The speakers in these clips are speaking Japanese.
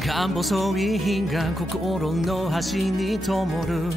がん細い火が心の端に灯る。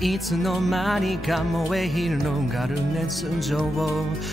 いつの間にか燃え広がる熱情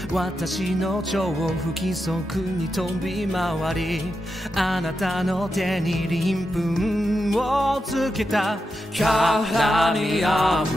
私の腸を不規則に飛び回り。あなたの手に鱗粉をつけた。体に合う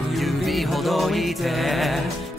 指ほどいて。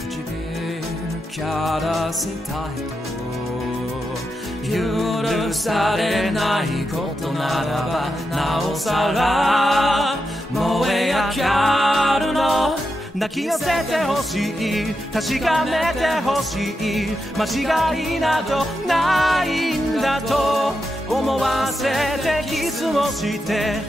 唇からせたいと。許されないことならばなおさら燃え上がるの。抱き寄せてほしい。確かめてほしい。間違いなどないんだと。思わせてキスをして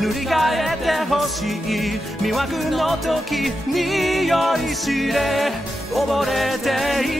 塗り替えてほしい。魅惑の時匂いしれ。溺れていた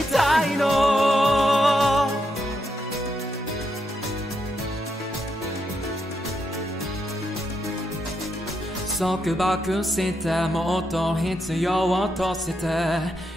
束縛してもっと必要として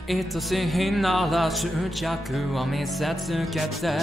愛しいなら執着を見せつけて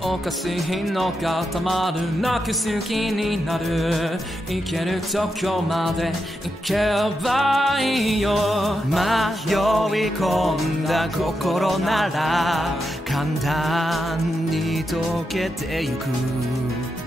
おかしいのがたまるなく好きになる。行けるとこまで行けばいいよ。迷い込んだ心なら簡単に溶けてゆく。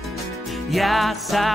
優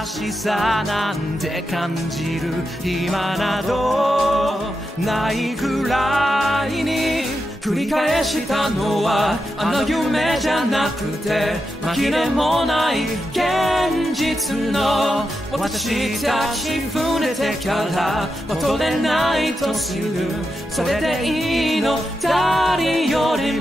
しさなんて感じる今などないくらいに繰り返したのはあの夢じゃなくて紛れもない現実の私たち触れてから戻れないと知るそれでいいの誰より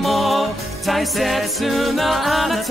も大切なあな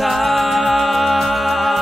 た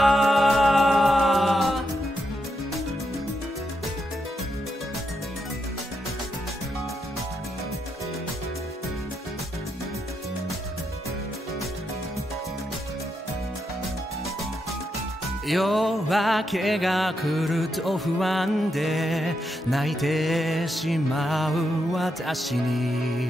夜明けが来ると不安で泣いてしまう私に。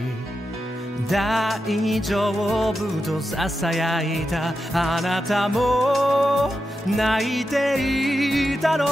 大丈夫と囁いたあなたも泣いていたの。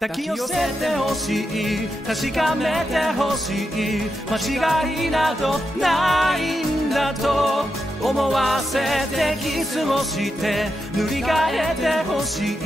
抱き寄せてほしい確かめてほしい。間違いなどないんだと思わせてキスをして塗り替えてしい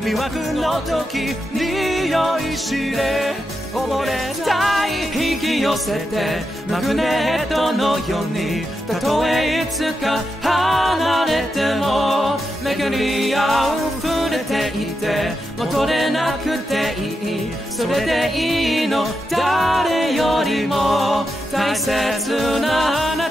魅惑の時匂いしれ。溺れたい引き寄せてマグネットのようにたとえいつか離れても。巡り合う触れていて戻れなくていいそれでいいの。誰よりも大切なあな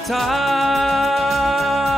た。